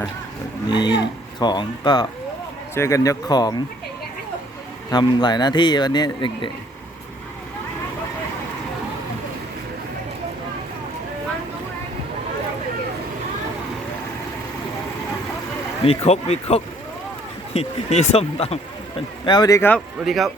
อะมีของก็ช่วยกันยกของทำหลายหน้าที่วันนี้เด็กๆ มีคกมีคกมีส้มตำแม่สวัสดีครับสวัสดีครับ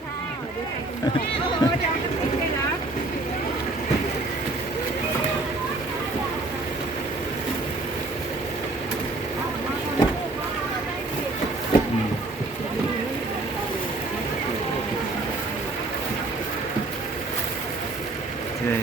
ช่วย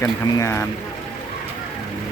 กันทำงานอืม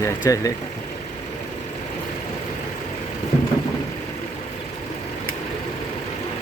ใหญ่ๆช่วยเล็ก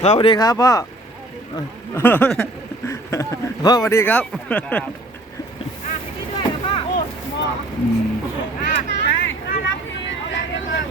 พ่อสวัสดีครับพ่อพ่อสวัสดีครับอะไปที่ด้วยแล้วก็โอ้หมออืมอะไปต้อนรับพี่เอาแรงเรื่อง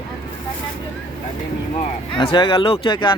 แล้วไม่มีหม้อมาช่วยกันลูกช่วยกัน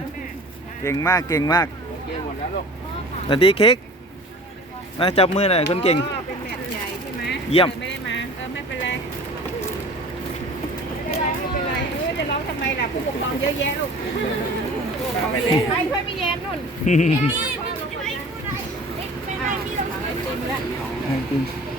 เก่งมากเก่งมากโอเคหมดแล้วลูกสวัสดีเค้กมาจับมือหน่อยคนเก่งพ่อเป็นแมตช์ใหญ่ใช่ไหมเยี่ยม ไม่ได้มาเออไม่เป็นไรไม่เป็นไรไม่เป็นไรเออจะร้องทำไมล่ะผู้ปกครองเยอะแยะลูกมาไปไปเลยไปค่อยไม่แย้มนุ่น ไม่ได้มีเรา ไอติมแล้ว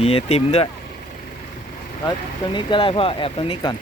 มีไอติมด้วยแล้วตรงนี้ก็ได้พ่อแอบตรงนี้ก่อน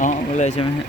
อ๋อเอามาเลยใช่ไหมฮะ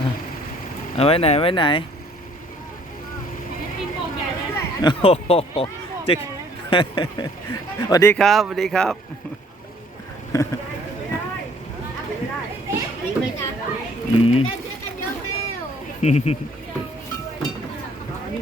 อะเอาไว้ไหนไว้ไหนโอ้โหจึกสวัสดีครับสวัสดีครับอืม สว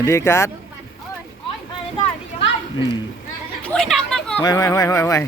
ัสดีครับอืมอุ้ยน้ำมันออกห้วยห้วยห้วยห้วยห้วย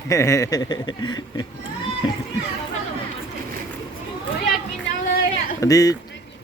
อยากกินจังเลยอะสวัสดี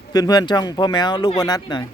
เพื่อนเพื่อนๆช่องพ่อแมวลูกวนัทหน่อย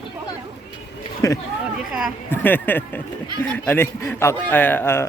สวัสดีค่ะ อันนี้เอาเออเออ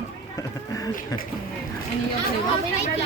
เขาไม่ให้กิน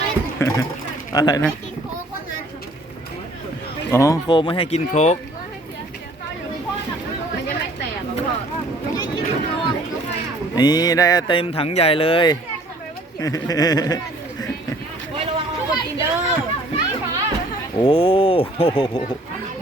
อะไรนะ กินโค้กว่างั้น อ๋อโฟมไม่ให้กินโค้กมันจะไม่แตกหรอพ่อไม่ให้กินนมนี่ได้ไอติมถังใหญ่เลยโอ้ยระวังระวังคนกินเด้อโอ้โห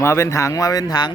มาเป็นถังมาเป็นถัง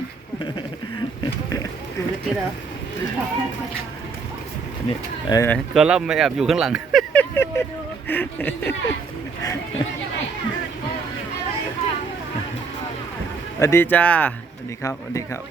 นี่เอ้ยก็ล่ำไปแอบอยู่ข้างหลัง สวัสดีจ้าสวัสดีครับสวัสดีครับ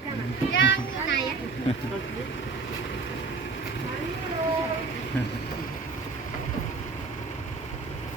ย่างอยู่ไหนอะ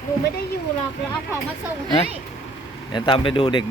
หนูไม่ได้อยู่หรอกเราเอาของมาส่งให้เดี๋ยวตามไปดูเด็ก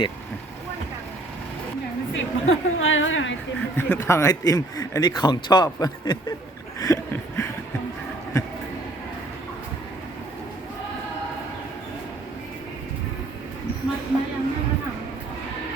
สิบไม่ไม่ไอติมๆทางไอติม อันนี้ของชอบ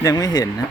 ยังไม่เห็นนะ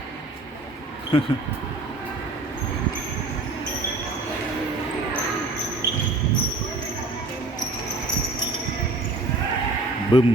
บึ้ม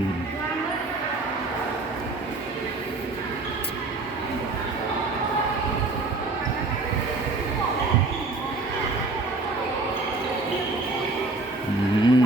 อืม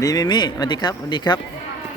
ดีมิมิสวัสดีครับสวัสดีครับ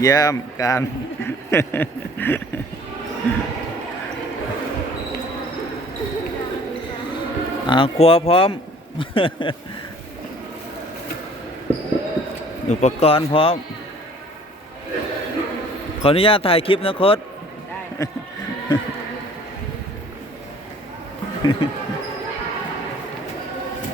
เยี่ยมการ อ่าครัวพร้อม อุปกรณ์พร้อม ขออนุญาตถ่ายคลิปนะโค้ด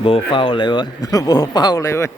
โบเฝ้าเลยวะโบเฝ้าเลยเว้ย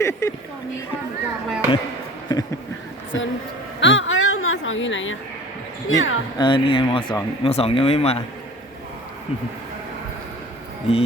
ส่วนเอ้าเอาแล้วมส องอยู่ไหนอะเนี่ยเหรอเออ นี่ไงมสองมสองยังไม่มามี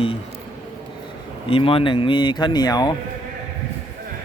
มีมอหนึ่งมีข้าวเหนียว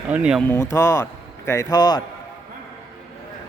ข้าวเหนียวหมูทอด ไก่ทอด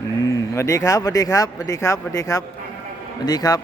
อืมสวัสดีครับสวัสดีครับสวัสดีครับสวัสดีครับสวัสดีครับ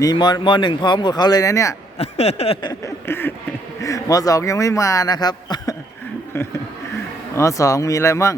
มีมมหนึ่งพร้อมกับเขาเลยนะเนี่ยมสองยังไม่มานะครับมสองมีอะไรมั่ง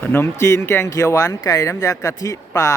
ขนมจีนแกงเขียวหวานไก่น้ำยากะทิปลา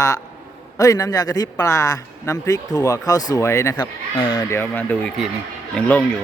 เอ้ยน้ำยากะทิปลา น้ำพริกถั่วข้าวสวยนะครับ เออเดี๋ยวมาดูอีกทีนึงยังโล่งอยู่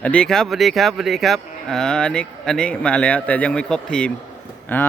สวัสดีครับสวัสดีครับสวัสดีครับอ่าอันนี้อันนี้มาแล้วแต่ยังไม่ครบทีมอ่า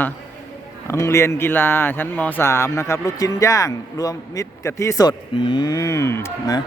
โรงเรียนกีฬาชั้นม .3 นะครับ ลูกชิ้นย่างรวมมิตรกะทิสด อืมนะ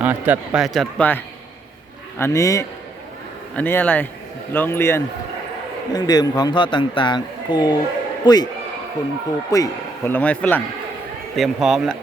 อ่าจัดไปจัดไป อันนี้อันนี้อะไรโรงเรียน เครื่องดื่มของทอดต่างๆครูปุ้ย คุณครูปุ้ยผลไม้ฝรั่ง เตรียมพร้อมแล้ว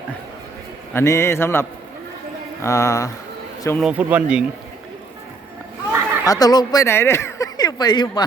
อันนี้สำหรับชมรมฟุตบอลหญิงอาตกลงไปไหนเนี่ยยู่ไปยู่มา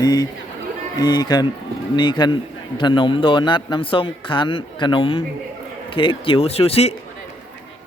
นี่นี่ขนนี่ขนขนมโดนัทน้ำส้มคั้นขนม เค้กจิ๋วซูชิ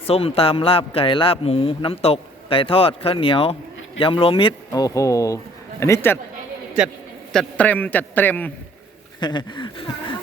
ส้มตำลาบไก่ลาบหมู น้ำตก ไก่ทอดข้าวเหนียวยำรวมมิตรโอ้โห อันนี้จัดจัดจัดเต็มจัดเต็ม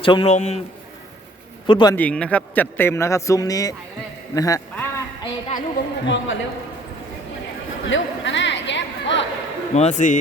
ชมรมฟุตบอลหญิงนะครับ จัดเต็มนะครับ ซุ้มนี้นะฮะมามาไอ้ได้ลูกผมมองก่อนเร็ว เร็วอันน่ะแย้มพ่อมสี่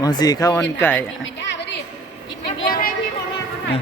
มสี่ข้าวมันไก่ กินแมงย่าไปดิ กินแมงเดียวให้พี่มองมาถ่าย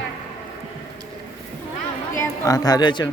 กัน อ่าถ่ายด้วยใช่ไหม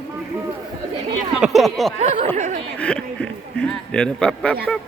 เดี๋ยวนะแป๊บแป๊บแป๊บ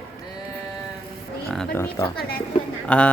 อ่ามันต่อมีต่ช็ออกโกแลตด้วยนะอ่า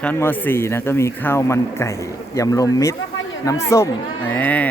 ขั้นมสี่นะก็มีข้าวมันไก่ยำรวมมิตร น้ำส้มแหม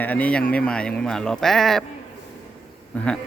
อันนี้ยังไม่มายังไม่มารอแป๊บนะฮะ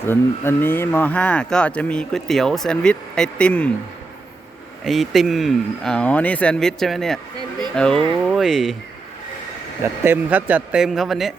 ส่วนอันนี้มห้าก็จะมีก๋วยเตี๋ยวแซนด์วิชไอติมไอติมอ๋อนี่แซนด์วิชใช่ไหมเนี่ยเซนวิชโอ้ย จัดเต็มครับจัดเต็มครับวันนี้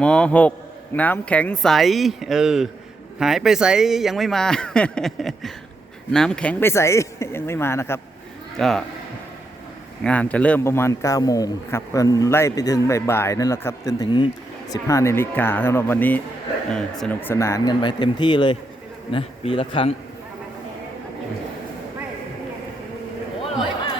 มหกน้ำแข็งใส เออ หายไปใสยังไม่มา น้ำแข็งไปใสยังไม่มานะครับ ก็งานจะเริ่มประมาณ 9 โมงครับมันไล่ไปถึงบ่ายๆนั่นแหละครับ จนถึง 15นาฬิกาสำหรับวันนี้เออสนุกสนานกันไปเต็มที่เลยนะปีละครั้ง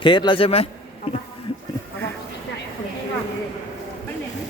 เทสแล้วใช่ไหม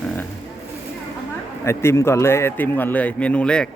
อ่าไอติมก่อนเลย ไอติมก่อนเลย เมนูแรก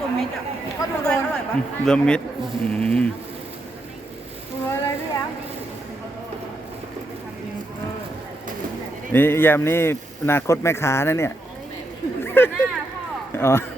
รวมมิตรอะก็รวมอร่อยปะเริ่มมิดอืมรวมอะไรด้วยอะนี่แยมนี่อนาคตแม่ค้านะเนี่ยอ๋อเอออะยกไปไหนอ่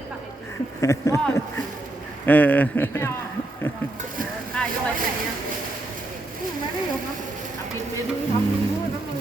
เอาปิดไปดู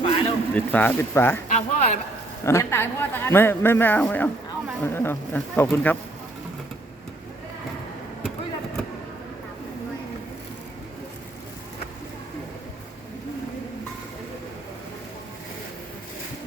ฝาเร็วปิดฝาปิดฝาเอาพ่อเรียนตายพ่อตายไม่ไม่ไม่เอาไม่เอาเอามาไม่เอาอะขอบคุณครับ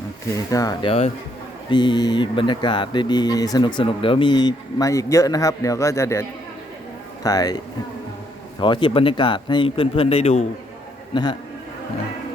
โอเคก็เดี๋ยว มีบรรยากาศดีๆสนุกสนุกเดี๋ยวมีมาอีกเยอะนะครับ เดี๋ยวก็จะเดี๋ยวถ่ายขอเก็บบรรยากาศให้เพื่อนๆได้ดูนะฮะ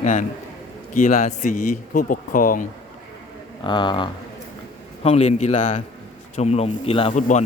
งานกีฬาสีผู้ปกครองอห้องเรียนกีฬาชมรมกีฬาฟุตบอล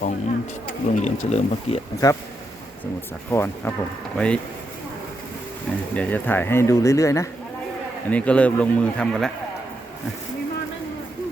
ของโรงเรียนเฉลิมพระเกียรตินะครับ สมุทรสาครครับผมไว้เดี๋ยวจะถ่ายให้ดูเรื่อยๆนะ อันนี้ก็เริ่มลงมือทำกันแล้ว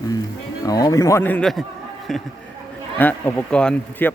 อืมอ๋อ มีหม้อนึ่งด้วยอะอุปกรณ์เทียบ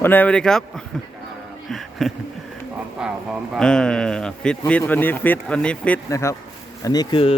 วันไหนสวัสดีครับ พร้อมเปล่า พร้อมเปล่า เออ ฟิตฟิตวันนี้ฟิตวันนี้ฟิตนะครับ อันนี้คือ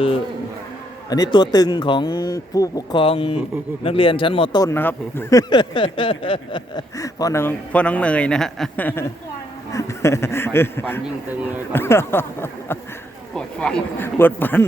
อันนี้ตัวตึงของผู้ปกครองนักเรียนชั้นมต้นนะครับ พ่อน้องพ่อน้องเนยนะฮะฟันฟันยิ่งตึงเลยตอนนี้ปวดฟัน ปวดฟัน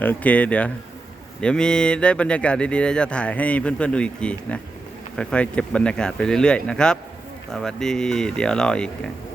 โอเคเดี๋ยว เดี๋ยวมีได้บรรยากาศดีๆเราจะถ่ายให้เพื่อนๆดูอีกทีนะ ค่อยๆเก็บบรรยากาศไปเรื่อยๆนะครับ สวัสดีเดี๋ยวรออีกนะ